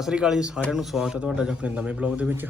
ਸਤਿ ਸ੍ਰੀ ਅਕਾਲ ਜੀ, ਸਾਰਿਆਂ ਨੂੰ ਸਵਾਗਤ ਹੈ ਤੁਹਾਡਾ ਜੀ ਆਪਣੇ ਨਵੇਂ ਬਲੌਗ ਦੇ ਵਿੱਚ।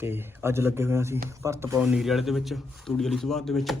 ਤੇ ਅੱਜ ਲੱਗੇ ਹੋਏ ਹਾਂ ਅਸੀਂ ਭਰਤ ਪਾਉਣ ਨੀਰੇ ਵਾਲੇ ਦੇ ਵਿੱਚ, ਤੂੜੀ ਵਾਲੀ ਸੁਭਾਅ ਦੇ ਵਿੱਚ।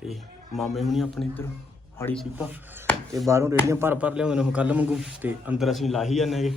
ਤੇ ਮਾਮੇ ਹੁਣੀ ਆਪਣੇ ਇੱਧਰ ਹਾੜੀ ਸੀਪਾ। ਤੇ ਬਾਹਰੋਂ ਰੇੜੀਆਂ ਭਰ ਭਰ ਲਿਆਉਂਦੇ ਨੇ ਉਹ ਕੱਲ ਮੰਗੂ ਤੇ ਅੰਦਰ ਅਸੀਂ ਲਾਹੀ ਜਾਂਦੇ ਹੈਗੇ।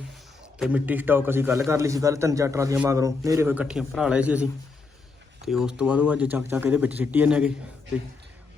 ਤੇ ਮਿੱਟੀ ਸਟਾਕ ਅਸੀਂ ਗੱਲ ਕਰ ਲਈ ਸੀ ਕੱਲ ਤਿੰਨ ਚਾਰ ਟਰਾਲੀਆਂ ਮਗਰੋਂ। ਨੇਰੇ ਹੋਏ ਇਕੱਠੀਆਂ ਭਰਾ ਲਏ ਸੀ ਅਸੀਂ। ਤੇ ਉਸ ਤੋਂ ਬਾਅਦ ਉਹ ਅੱਜ ਚੱਕ ਚੱਕ ਇਹਦੇ ਵਿੱਚ ਸਿੱਟੀ ਜਾਂਦੇ ਹੈਗੇ। ਤੇ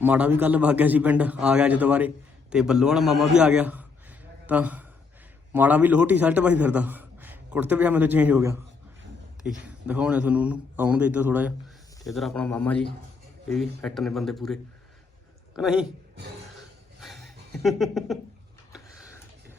ਮਾੜਾ ਵੀ ਕੱਲ ਵਗ ਗਿਆ ਸੀ ਪਿੰਡ, ਆ ਗਿਆ ਅੱਜ ਦੁਬਾਰੇ। ਤੇ ਬੱਲੋ ਵਾਲਾ ਮਾਮਾ ਵੀ ਆ ਗਿਆ। ਤਾਂ ਮਾੜਾ ਵੀ ਲੋਹ ਟੀ-ਸ਼ਰਟ ਪਾਈ ਫਿਰਦਾ। ਕੁੜਤੇ ਪਜਾਮੇ ਤੋਂ ਚੇਂਜ ਹੋ ਗਿਆ। ਠੀਕ, ਦਿਖਾਉਣੇ ਤੁਹਾਨੂੰ ਉਹਨੂੰ, ਆਉਣ ਦੇ ਇੱਧਰ ਥੋੜਾ ਜਿਹਾ। ਤੇ ਇੱਧਰ ਆਪਣਾ ਮਾਮਾ ਜੀ, ਇਹ ਵੀ ਫਿੱਟ ਨੇ ਬੰਦੇ ਪੂਰੇ। ਕਿ ਨਹੀਂ?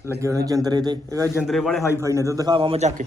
ਲੱਗੇ ਹੋਏ ਜੰਦਰੇ ਤੇ। ਇਹਦਾ ਜੰਦਰੇ ਵਾਲੇ ਹਾਈ ਫਾਈ ਨੇ ਤੇ ਦਿਖਾਵਾਂ ਮੈਂ ਚੱਕ ਕੇ।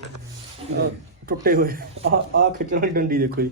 ਟੁੱਟੇ ਹੋਏ। ਆ ਆ ਖਿੱਚਣ ਵਾਲੀ ਡੰਡੀ ਦੇਖੋ ਜੀ।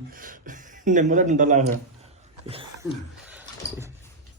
ਨਿੰਮ ਦਾ ਡੰਡਾ ਲਾਇਆ ਹੋਇਆ।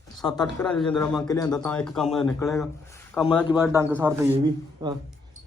ਸੱਤ ਅੱਠ ਘਰਾਂ ਚ ਜੰਦਰਾ ਮੰਗ ਕੇ ਲਿਆਂਦਾ, ਤਾਂ ਇੱਕ ਕੰਮ ਦਾ ਨਿਕਲੇਗਾ ਕੰਮ ਦਾ ਕੀ ਬਾਤ ਡੰਗ ਸਰਦਾ ਇਹ ਵੀ।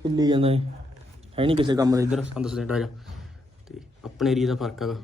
ਹਿੱਲੀ ਜਾਂਦਾ ਹੈ ਹੈ ਨਹੀਂ ਕਿਸੇ ਕੰਮ ਦਾ ਇੱਧਰ ਸੰਦ ਸਨੇਟਾ ਜਾ ਤੇ ਆਪਣੇ ਏਰੀਆ ਦਾ ਫ਼ਰਕ ਹੈਗਾ।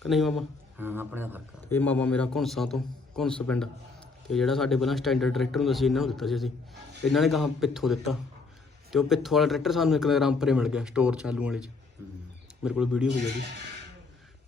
ਕਿ ਨਹੀਂ ਮਾਮਾ? ਹਾਂ ਆਪਣੇ ਦਾ ਫ਼ਰਕ ਆ। ਇਹ ਮਾਮਾ ਮੇਰਾ ਘੁੰਸਾਂ ਤੋਂ ਘੁੰਸ ਪਿੰਡ। ਤੇ ਜਿਹੜਾ ਸਾਡੇ ਪਹਿਲਾਂ ਸਟੈਂਡਰਡ ਟਰੈਕਟਰ ਹੁੰਦਾ ਸੀ ਇਹਨਾਂ ਨੂੰ ਦਿੱਤਾ ਸੀ ਅਸੀਂ। ਇਹਨਾਂ ਨੇ ਕਹਾ ਪਿੱਥੋਂ ਦਿੱਤਾ। ਤੇ ਉਹ ਪਿੱਥੋਂ ਵਾਲਾ ਟਰੈਕਟਰ ਸਾਨੂੰ ਇੱਕ ਰਾਮਪਰੇ ਮਿਲ ਗਿਆ ਸਟੋਰ ਚਾਲੂ ਵਾਲੇ ਚ। ਮੇਰੇ ਕੋਲ ਵੀਡੀਓ ਪਈ ਉਹਦੀ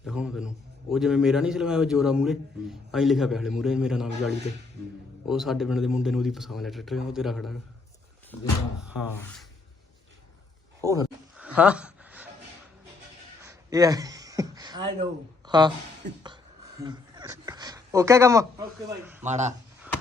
ਦਿਖਾਉਣਾ ਤੈਨੂੰ। ਉਹ ਜਿਵੇਂ ਮੇਰਾ ਨਹੀਂ ਸੀ ਲਵਾਇਆ ਜੋਰਾ ਮੂਰੇ ਐਂ ਲਿਖਿਆ ਪਿਆ ਹਲੇ ਮੂਰੇ ਮੇਰਾ ਨਾਮ ਜਾਲੀ ਤੇ। ਉਹ ਸਾਡੇ ਪਿੰਡ ਦੇ ਮੁੰਡੇ ਨੂੰ ਉਹਦੀ ਪਸੰਦ ਹੈ ਟਰੈਕਟਰ ਉਹ ਤੇਰਾ ਖੜਾ। ਹਾਂ। ਹੋਰ ਹਾਂ। ਇਹ ਹੈ। ਹੈਲੋ ਹਾਂ। ਓਕੇ ਕੰਮ? ਮਾੜਾ।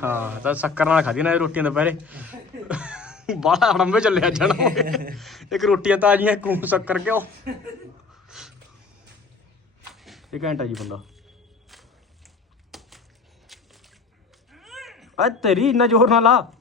ਹਾਂ ਤਾਂ ਸ਼ੱਕਰ ਨਾਲ ਖਾਦੀ ਨਾ ਇਹ ਰੋਟੀਆਂ ਦੁਪਹਿਰੇ। ਬਾਹਲਾ ਹੜੰਬੇ ਚੱਲਿਆ ਜਾਣਾ ਇੱਕ ਰੋਟੀਆਂ ਤਾਜ਼ੀਆਂ ਇੱਕ ਊਂ ਸ਼ੱਕਰ ਕਿਉਂ ਇਹ ਘੰਟਾ ਜੀ ਬੰਦਾ। ਆ ਤੇਰੀ ਇੰਨਾ ਜ਼ੋਰ ਨਾਲ ਲਾ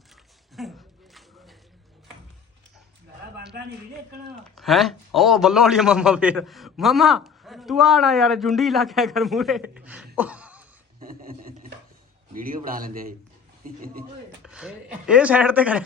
ਹੈ? ਉਹ ਬੱਲੋ ਵਾਲੀ ਮਾਮਾ ਫੇਰ। ਮਾਮਾ ਤੂੰ ਆਣਾ ਯਾਰ ਜੁੰਡੀ ਲਾ ਕੇ ਕਰ ਮੂਰੇ ਵੀਡੀਓ ਬਣਾ ਲੈਂਦੇ ਇਹ। ਸਾਈਡ ਤੇ ਕਰਿਆ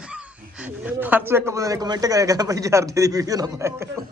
ਪਰਸੋਂ ਇੱਕ ਬੰਦੇ ਨੇ ਕਮੈਂਟ ਕਰਿਆ ਕਹਿੰਦਾ ਭਾਈ ਜਰਦੇ ਦੀ ਵੀਡੀਓ ਨਾ ਪਾਇਆ ਕਰੋ।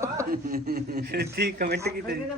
ਇੱਥੇ ਕਮੈਂਟ ਕੀਤੇ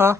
ਹਾਂ।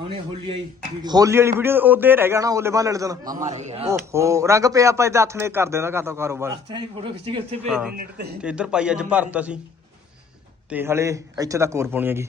ਉਹਨੇ ਹੋਲੀ ਆਈ ਹੋਲੀ ਵਾਲੀ ਵੀਡੀਓ ਉਹਦੇ ਰਹਿ ਗਿਆ ਨਾ ਹੋਲੇ ਮਹੱਲੇ ਵਾਲੇ ਦਿਨ। ਮਾਮਾ ਰਹਿ ਗਿਆ। ਓਹੋ ਰੰਗ ਪਿਆ ਆਪਾਂ ਇਹਦੇ ਹੱਥ ਨੇ ਕਰ ਦੇਣਾ ਕਰਦਾ ਕਾਰੋਬਾਰ। ਸਾਰੀ ਫੋਟੋ ਖਿੱਚ ਕੇ ਉੱਥੇ ਭੇਜ ਹਾਂ। ਦੇ ਨੈਟ ਤੇ। ਤੇ ਇੱਧਰ ਪਾਈ ਅੱਜ ਭਰਤ ਅਸੀਂ। ਤੇ ਹਲੇ ਇੱਥੇ ਤੱਕ ਹੋਰ ਪਾਉਣੀ ਹੈਗੀ।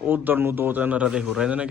ਉਧਰ ਨੂੰ ਦੋ ਤਿੰਨ ਰਦੇ ਹੋ ਰਹੇ ਨੇ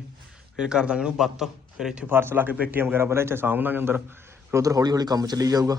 ਫਿਰ ਕਰ ਦਾਂਗੇ ਇਹਨੂੰ ਬੱਤ ਫਿਰ ਇੱਥੇ ਫਰਸ਼ ਲਾ ਕੇ ਪੇਟੀਆਂ ਵਗੈਰਾ ਪਹਿਲਾਂ ਇੱਥੇ ਸਾਂਭ ਅੰਦਰ। ਫਿਰ ਉਧਰ ਹੌਲੀ ਹੌਲੀ ਕੰਮ ਚੱਲੀ ਜਾਊਗਾ।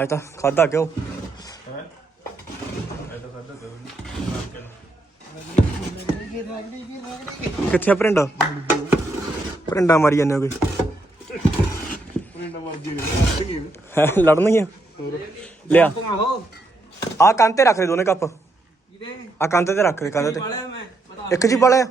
ਅੱਜ ਤਾਂ ਖਾਦਾ ਕਿਉਂ ਕਿੱਥੇ ਆ ਭਰਿੰਡਾ? ਭਰਿੰਡਾ ਮਾਰੀ ਜਾਂਦੇ ਹੋਗੇ ਹੈਂ, ਲੜਨਗੀਆਂ ਲਿਆ। ਆ ਕੰਨ ਤੇ ਰੱਖ ਦੇ ਦੋਨੇ ਕੱਪ। ਆ ਕੰਨ ਤੇ ਰੱਖ ਦੇ ਕੰਨ ਤੇ। ਇੱਕ ਜੀ ਪਾਲਿਆ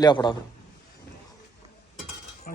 ਲਿਆ ਫੜਾ ਫਿਰ।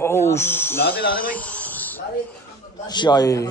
ਓ ਲਾ ਦੇ ਲਾ ਦੇ ਬਾਈ। ਚਾਏ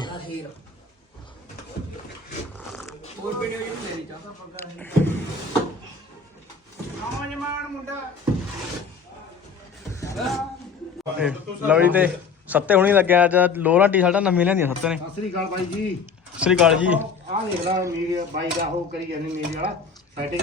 ਲਓ ਜੀ। ਤੇ ਸੱਤੇ ਹੁਣੀ ਲੱਗਿਆ ਅੱਜ ਲੋਰਾਂ ਟੀ ਸ਼ਰਟਾਂ ਨਵੀਆਂ ਲੈਂਦੀਆਂ ਸੱਤੇ ਨੇ। ਸਤਿ ਸ੍ਰੀ ਅਕਾਲ ਬਾਈ ਜੀ। ਸਤਿ ਸ੍ਰੀ ਅਕਾਲ ਜੀ। ਆਹ ਦੇਖ ਲੈ ਮੇਰੇ ਬਾਈ ਦਾ ਉਹ ਕਰੀ ਜਾਂਦੇ ਮੇਰੇ ਵਾਲਾ ਸੈਟਿੰਗ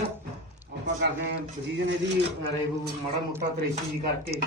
ਆਪਾਂ ਕਰਦੇ ਹਾਂ ਪੋਜੀਸ਼ਨ ਇਹਦੀ ਰੇਵੂ ਮਾੜਾ ਮੋਟਾ ਤਰੇਸੀ ਜੀ ਕਰਕੇ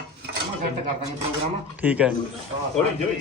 ਸੈੱਟ ਕਰ ਦਾਂਗੇ ਪ੍ਰੋਗਰਾਮ ਠੀਕ ਹੈ। ਥੋੜੀ ਜਿਹੀ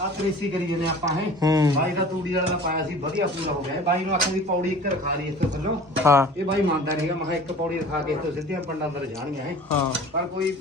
ਆਹ ਤਰੇਸੀ ਕਰੀ ਜਾਂਦੇ ਆਪਾਂ ਹੈ? ਹੂੰ। ਬਾਈ ਦਾ ਤੂੜੀ ਵਾਲਾ ਦਾ ਪਾਇਆ ਸੀ ਵਧੀਆ ਪੂਰਾ ਹੋ ਗਿਆ ਇਹ ਬਾਈ ਨੂੰ ਆਖਣ ਦੀ ਪੌੜੀ ਇੱਕ ਰਖਾ ਲਈ ਇਸ ਤੋਂ ਥੱਲੋਂ। ਹਾਂ। ਇਹ ਬਾਈ ਮੰਨਦਾ ਨਹੀਂਗਾ ਮੈਂ ਕਿਹਾ ਇੱਕ ਪੌੜੀ ਰਖਾ ਕੇ ਇਸ ਤੋਂ ਸਿੱਧੀਆਂ ਪੰਡਾਂ ਅੰਦਰ ਜਾਣਗੀਆਂ ਹੈ? ਹਾਂ। ਪਰ ਕੋਈ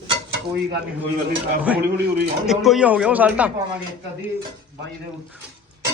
ਕੋਈ ਗੱਲ ਨਹੀਂ ਕੋਈ ਗੱਲ ਨਹੀਂ ਹੌਲੀ ਹੌਲੀ ਉਰੀ ਇੱਕੋ ਹੀ ਹੋ ਗਿਆ ਉਹ ਸਾਲਟਾਂ। ਪਾਵਾਂਗੇ ਇੱਕ ਅੱਧੀ। ਬਾਈ ਦੇ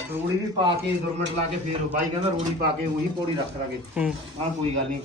ਰੂੜੀ ਵੀ ਪਾ ਕੇ ਦੁਰਮਟ ਲਾ ਕੇ ਫੇਰ ਬਾਈ ਕਹਿੰਦਾ ਰੂੜੀ ਪਾ ਕੇ ਉਹੀ ਪੌੜੀ ਰੱਖ ਲਾਂਗੇ ਹੂੰ। ਆਹ ਕੋਈ ਗੱਲ ਨਹੀਂ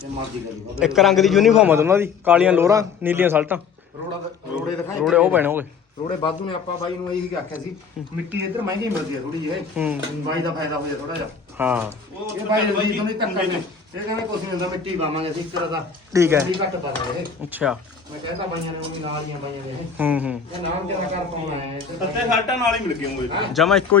ਤੇ ਮਰਜ਼ੀ ਕਰੀ ਇੱਕ ਰੰਗ ਦੀ ਯੂਨੀਫਾਰਮ ਆ ਦੋਨਾਂ ਦੀ ਕਾਲੀਆਂ ਲੋਰਾਂ ਨੀਲੀਆਂ ਸਲਟਾਂ। ਰੋੜਾ ਰੋੜੇ ਦਿਖਾਏ ਰੋੜੇ ਉਹ ਪੈਣੇ ਉਹਦੇ। ਰੋੜੇ ਬਾਦੂ ਨੇ ਆਪਾਂ ਬਾਈ ਨੂੰ ਇਹੀ ਆਖਿਆ ਸੀ ਮਿੱਟੀ ਇੱਧਰ ਮਹਿੰਗੀ ਮਿਲਦੀ ਹੈ ਥੋੜੀ ਜਿਹੀ ਹੂੰ। ਬਾਈ ਦਾ ਫਾਇਦਾ ਹੋ ਜਾ ਥੋੜਾ ਜਿਹਾ। ਹਾਂ। ਇਹ ਬਾਈ ਨੇ ਜੀ ਤੁਹਾਨੂੰ ਧੱਕਾ ਨਹੀਂ ਇਹ ਕਹਿੰਦਾ ਕੁਛ ਨਹੀਂ ਹੁੰਦਾ ਮਿੱਟੀ ਪਾਵਾਂਗੇ ਅਸੀਂ ਇੱਕ ਦਾ ਠੀਕ ਹੈ। ਵੀ ਘੱਟ ਪਾ ਦਾਂਗੇ ਇਹ। ਅੱਛਾ। ਮੈਂ ਕਹਿੰਦਾ ਬਾਈਆਂ ਨੇ ਉਹ ਵੀ ਨਾਲ ਦੀਆਂ ਬਾਈਆਂ ਨੇ ਇਹ। ਹੂੰ ਹੂੰ। ਇਹ ਨਾਮ ਤੇ ਕਰ ਪਾਉਣਾ ਹੈ ਸੱਤੇ ਸਾਲਟਾਂ ਨਾਲ ਹੀ ਮਿਲ ਗਏ ਹੋਏ ਜਮਾ ਇੱਕੋ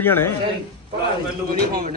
ਜਿਹੀਆਂ ਨੇ। ਯੂਨੀਫਾਰਮ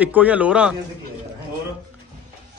ਇੱਕੋ ਜਿਹੀਆਂ ਲੋਰਾਂ। ਹੋਰ?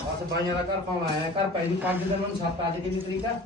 ਬਸ ਬਾਈਆਂ ਦਾ ਘਰ ਪਾਉਣਾ ਹੈ। ਘਰ ਪੈ ਜੂ 5 ਦਿਨ ਨੂੰ 7 ਅੱਜ ਕਿੰਨੀ ਤਰੀਕ ਆ?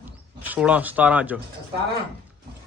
16 17 ਅੱਜ। 17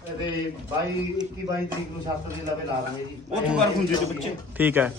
ਤੇ 22 21 22 ਤਰੀਕ ਨੂੰ 7 ਦੇ ਲਵੇ ਲਾ ਲਾਂਗੇ ਜੀ। ਉਹ ਤੂੰ ਕਰ ਹੁੰਜੇ ਚ ਬੱਚੇ। ਠੀਕ ਹੈ।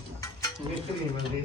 ਮਿਸਤਰੀ ਨਹੀਂ ਮਿਲਦੇ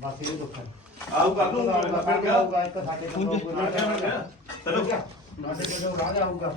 ਬਸ ਇਹ ਦੁੱਖ ਹੈ। ਆਉ ਕਰ ਦੂੰ ਫਿਰ ਕਿਆ? ਹੋਊਗਾ ਇੱਕ ਸਾਡੇ ਕੋਲ ਕੋਈ ਨਾ ਚਲੋ। ਸਾਡੇ ਕੋਲ ਰਾਜ ਆਊਗਾ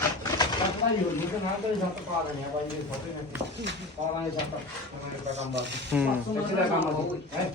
ਪਤਾ ਹੀ ਹੋ ਜੀ ਕਿ ਨਾਲ ਤੇ ਸੱਤ ਪਾ ਦੇਣੇ ਆ ਬਾਈ ਇਹ ਛੋਟੇ ਨੇ ਪਾ ਲਾਂਗੇ ਸੱਤ। ਉਹਨਾਂ ਦਾ ਕੰਮ ਬਾਕੀ ਹੂੰ। ਪਿਛਲਾ ਕੰਮ ਹੋ ਹੈ?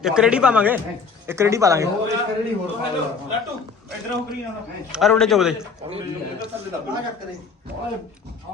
ਇੱਕ ਰੇੜੀ ਪਾਵਾਂਗੇ। ਇੱਕ ਰੇੜੀ ਪਾ ਲਾਂਗੇ। ਹੋਰ ਇੱਕ ਰੇੜੀ ਹੋਰ ਪਾ ਲਓ ਲੱਟੂ ਇਧਰ ਹੋ ਕਰੀ ਨਾ ਆ ਰੋਡੇ ਚੁੱਕ ਦੇ। ਆ ਚੱਕ ਦੇ ਓਏ ਆ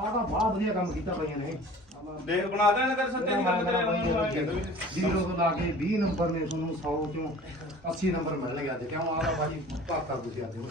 ਤਾਂ ਬਹੁਤ ਵਧੀਆ ਕੰਮ ਕੀਤਾ ਬਾਈਆਂ ਨੇ ਦੇਖ ਬਣਾ ਦੇ ਨਾ ਕਰ ਸੱਤੇ ਦੀ ਗੱਲ ਕਰੇ ਜ਼ੀਰੋ ਤੋਂ ਲਾ ਕੇ। 20 ਨੰਬਰ ਨੇ ਤੁਹਾਨੂੰ 100 ਚੋਂ 80 ਨੰਬਰ ਮਿਲ ਗਿਆ ਤੇ ਕਿਉਂ ਆਹ ਬਾਜੀ ਭਾਕਾ ਤੁਸੀਂ ਆਦੇ ਹੋ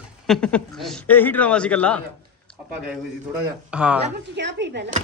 ਇਹੀ ਡਰਾਵਾ ਸੀ ਗੱਲਾਂ ਆਪਾਂ ਗਏ ਹੋਏ ਸੀ ਥੋੜਾ ਜਿਹਾ। ਹਾਂ। ਚਾਹ ਪੀ ਪਹਿਲਾਂ।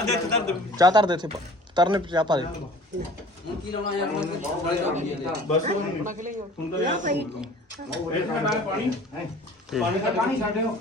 ਦੇ ਕਰ ਦੇ ਚਾਹ ਧਰ ਦੇ ਇੱਥੇ ਪਾ- ਤਰਨੇ ਚਾਹ ਪਾ ਦੇ ਹੁਣ ਕੀ ਲਾਉਣਾ ਯਾਰ ਹੁਣ ਬੜੇ ਕੰਮ ਜਾਂਦੇ ਬਸ ਹੁੰਦਾ ਯਾਰ ਇਹ ਨਾਲ ਪਾਣੀ। ਪਾਣੀ ਤਾਂ ਪਾਣੀ ਛੱਡਿਓ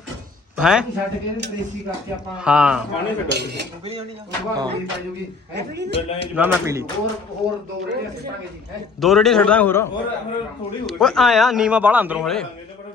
ਹੈ ਪਾਣੀ ਛੱਡ ਕੇ ਇਹਨੂੰ ਟ੍ਰੇਸੀ ਕਰਕੇ ਆਪਾਂ ਹਾਂ ਪਾਣੀ ਛੱਡੋ ਬਾਅਦ ਮੇਰੀ ਪੈ ਜੂਗੀ ਇਹ ਨਾ ਮੈਂ ਪੀ ਲਈ ਹੋਰ ਹੋਰ ਦੋ ਰੇੜੀਆਂ ਸਿੱਟਾਂਗੇ ਜੀ ਹੈ ਦੋ ਰੇੜੀ ਛੱਡ ਦਾਂਗੇ ਹੋਰ ਹੋਰ ਹੋਰ ਥੋੜੀ ਹੋ ਗਈ ਓਏ ਆਇਆ ਨੀਵਾ ਬਾਲਾ ਅੰਦਰੋਂ ਹਲੇ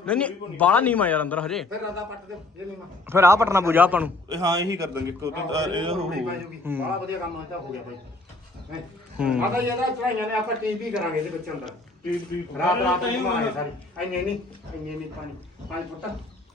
ਨਹੀਂ ਨਹੀਂ ਬਾਲਾ ਨੀਵਾ ਯਾਰ ਅੰਦਰ ਹਜੇ। ਫਿਰ ਰਾਦਾ ਪੱਟ ਦਿਓ ਇਹ ਨਹੀਂ ਮਾ ਫਿਰ ਆ ਪਟਨਾ ਪੂਜਾ ਆਪਾਂ ਨੂੰ। ਹਾਂ ਇਹੀ ਕਰ ਦਾਂਗੇ ਕੋਈ ਇਹ ਹੋ ਮੇਰੀ ਪੈ ਜੂਗੀ। ਬੜਾ ਵਧੀਆ ਕੰਮ ਤਾਂ ਹੋ ਗਿਆ ਬਾਈ। ਹੈ? ਜੀ ਇਹਦਾ ਚੜਾਈਆਂ ਨੇ ਆਪਾਂ ਟੀਵੀ ਕਰਾਂਗੇ ਇਹਦੇ ਵਿੱਚ ਅੰਦਰ। ਠੀਕ ਰਾਤ ਰਾਤ ਨੂੰ ਘੁਮਾਏ ਸਾਰੀ। ਇੰਨੇ ਨਹੀਂ ਇੰਨੇ ਨਹੀਂ ਪਾਣੀ। ਪੰਜ ਫੁੱਟ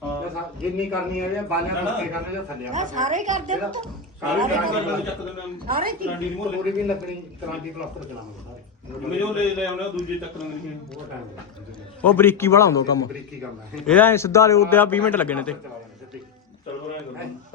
ਹਾਂ। ਜਿੰਨੀ ਕਰਨੀ ਹੈ ਇਹ ਬਾਲਿਆਂ ਤੋਂ ਕਰਨੇ ਜਾਂ ਥੱਲੇ ਮੈਂ ਸਾਰੇ ਹੀ ਕਰਦੇ ਪੁੱਤ। ਸਾਰੇ ਸਾਰੇ ਕਰ ਕਰਦੇ ਚੱਕ ਦਿੰਦੇ ਸਾਰੇ ਕੀ? ਟਾਂਡੀ ਰਿਮੋਟ ਪੂਰੀ ਵੀ ਲੱਗਣੀ ਕਰਾਂਟੀ ਪਲਾਸਟਰ ਚਲਾਵਾਂਗੇ ਸਾਰੇ। ਮੈਂ ਜੋ ਲੈ ਲੈ ਆਉਣਾ ਦੂਜੇ ਚੱਕ ਦਿੰਦੇ ਉਹ ਟਾਈਮ ਲੱਗਦਾ ਉਹ ਬਰੀਕੀ ਵਾਲਾ ਹੁੰਦਾ ਉਹ ਕੰਮ। ਬਰੀਕੀ ਕੰਮ ਹੈ। ਇਹਦਾ ਐਂ ਸਿੱਧਾ ਦੇ ਉੱਤੇ ਆ 20 ਮਿੰਟ ਲੱਗਣੇ ਤੇ ਚਲਾ ਜਾਣਾ ਸਿੱਧੀ। ਚਲ ਬਰਾਂ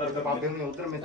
ਕਰ। ਬਾਬੇ ਨੇ ਉਧਰ ਮੈਂ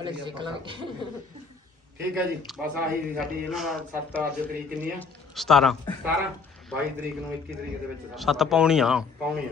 ਠੀਕ ਹੈ ਜੀ ਬਸ ਆਹੀ ਸੀ ਸਾਡੀ ਇਹਨਾਂ ਦਾ ਸੱਤ ਅੱਜ ਤਰੀਕ ਕਿੰਨੀ ਆ? 17 17 22 ਤਰੀਕ ਨੂੰ 21 ਤਰੀਕ ਦੇ ਵਿੱਚ ਸੱਤ ਪਾਉਣੀ ਆ। ਪਾਉਣੀ ਆ।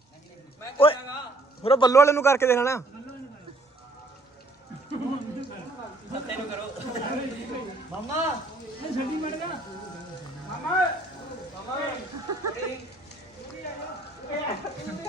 ਓਏ ਹੋਰ ਬੱਲੋ ਵਾਲੇ ਨੂੰ ਕਰਕੇ ਦੇਖਣਾ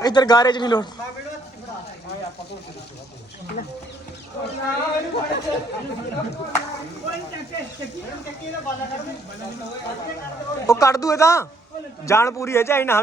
ਇੱਧਰ ਗਾਰੇ ਚ ਨਹੀਂ ਲੋੜ। ਉਹ ਕੱਢ ਦੂ ਇਹ ਤਾਂ। ਜਾਨ ਪੂਰੀ ਹੈ ਚਾਹੀ ਨਾ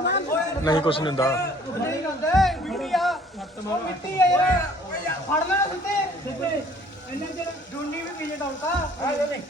ਨਹੀਂ ਕੁਛ ਨਹੀਂ ਹੁੰਦਾ।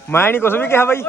ਮੈਂ ਨਹੀਂ ਕੁਛ ਵੀ ਕਿਹਾ ਬਾਈ।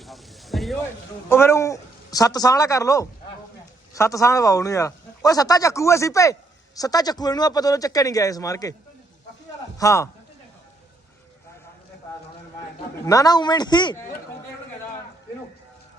ਉਹ ਫਿਰ ਉਹ ਸੱਤ ਸਾਲ ਵਾਲਾ ਕਰ ਲੋ ਸੱਤ ਸਾਲ ਵਾਉ ਨੂੰ ਯਾਰ। ਓਏ ਸੱਤਾ ਚੱਕੂ ਐ ਸੀਪੇ। ਸੱਤਾ ਚੱਕੂ ਇਹਨੂੰ ਆਪਾਂ ਦੋਨੋਂ ਚੱਕੇ ਨਹੀਂ ਗਏ ਇਸ ਮਾਰ ਕੇ। ਹਾਂ। ਨਾ ਨਾ ਉਵੇਂ ਨਹੀਂ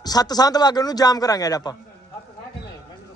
ਸੱਤ ਸਾਲ ਤੋਂ ਅੱਗੇ ਉਹਨੂੰ ਜਾਮ ਕਰਾਂਗੇ ਅੱਜ ਆਪਾਂ।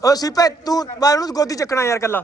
ਓ ਸੀਪੇ ਤੂੰ ਬਾਹਰ ਨੂੰ ਗੋਦੀ ਚੱਕਣਾ ਯਾਰ ਕੱਲਾ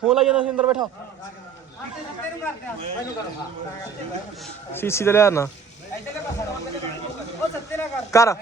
ਫੋਨ ਲਾ ਜਾਂਦਾ ਸੀ ਅੰਦਰ ਬੈਠਾ। ਸੀਸੀ ਤੇ ਲਿਆ ਨਾ। ਕਰ।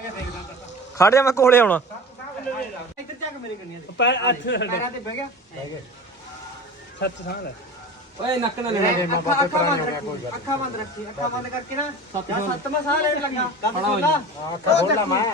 ਖੜ ਜਾ ਮੈਂ ਕੋਲੇ ਆਉਣਾ। ਓਏ ਨੱਕ ਨਾ ਲੈ। ਅੱਖਾਂ ਅੱਖਾਂ ਬੰਦ ਰੱਖੀ ਅੱਖਾਂ ਬੰਦ ਰੱਖੀ ਅੱਖਾਂ ਬੰਦ ਕਰਕੇ ਨਾ ਜਾਂ ਸੱਤਵਾਂ ਸਾਹ ਲੈਣ ਲੱਗਾ। ਗੱਲ ਸੁਣਦਾ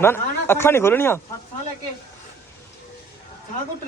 ਨਾ ਨਾ, ਅੱਖਾਂ ਨਹੀਂ ਖੋਲਣੀਆਂ ਸੱਤ ਸਾਹ ਲੈ ਕੇ ਸਾਹ ਘੁੱਟ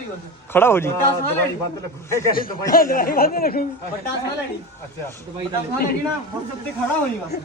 ਖੜਾ ਹੋ ਜੀ। ਲੈਣੀ ਵੱਧ ਲੱਗੂਗਾ। ਕਹਿੰਦੀ ਦਵਾਈ ਵੱਡਾ ਸਾਹ ਲੈਣੀ ਅੱਛਾ। ਵੱਡਾ ਸਾਹ ਲੈਣੀ ਨਾ ਹੁਣ ਸਭ ਤੇ ਖੜਾ ਹੋਣੀ ਬਸ। ਇਹ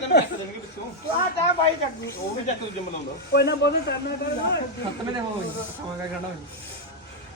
ਤਾਂ ਚੱਕ ਦੇਣਗੇ ਪਿੱਛੋਂ। ਆ ਟਾਈਮ ਬਾਈ ਚੱਕ ਉਹ ਵੀ ਚੱਕ ਦੂਜੇ ਮਲਾਉਂਦਾ ਕੋਈ ਨਾ ਬੋਲੇ ਕਰਨਾ ਕਰਨਾ ਸੱਤਵੇਂ ਦੇ ਹੋ ਆਵਾਂਗਾ ਖੜਾ ਹੋ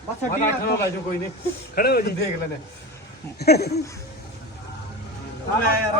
ਬਸ ਮੈਂ ਛੱਡੀ ਅੱਠ ਨੂੰ ਲੈ ਜਾਊ ਕੋਈ ਨਹੀਂ ਖੜੇ ਹੋ ਜੀ ਦੇਖ ਲੈਨੇ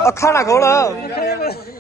ਅੱਖਾਂ ਨਾ ਖੋਲ। ਨਾ ਇਹਨੂੰ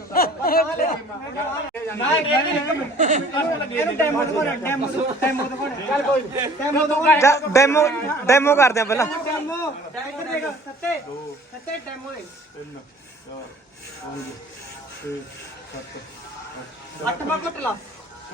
ਡੈਮੋ ਡੈਮੋ ਕਰਦੇ ਆ ਪਹਿਲਾਂ। ਡੈਮੋ ਇੱਧਰ ਦੇਖ ਸੱਤੇ ਸੱਤੇ ਡੈਮੋ ਦੇ ਅੱਠ ਮਾ ਕੁੱਟ ਲਾ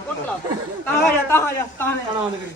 ਕੁੱਟ ਲਾ ਤਾਂ ਆ ਜਾ ਤਾਂ ਆ ਜਾ ਤਾਂ ਆ ਨਾ ਕਰੀ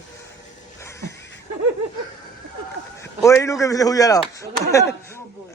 ਓਏ ਇਹਨੂੰ ਕਿਵੇਂ ਹੋ ਯਾਰ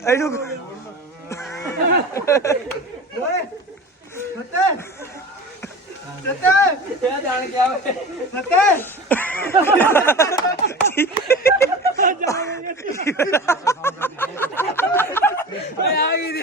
ਇਹਨੂੰ ਓਏ ਸੱਤੇ ਸੱਤੇ ਇਹ ਜਾਣ ਗਿਆ ਓਏ ਸੱਤੇ ਓਏ ਆ ਗਈ ਦੀ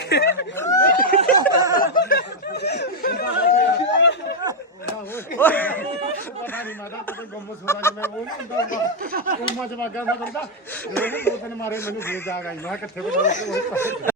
ਪਤਾ ਨਹੀਂ ਮੈਂ ਤਾਂ ਕਿਤੇ ਗੁੰਮ ਸੁਣਾ ਜਿਵੇਂ ਉਹ ਨਹੀਂ ਹੁੰਦਾ ਗੁੰਮਾਂ ਚ ਵਾਗਾ ਮੈਂ ਬੰਦਾ ਜਦੋਂ ਦੋ ਤਿੰਨ ਮਾਰੇ ਮੈਨੂੰ ਫੇਰ ਜਾਗ ਆਈ ਮੈਂ ਕਿੱਥੇ ਬੜਾ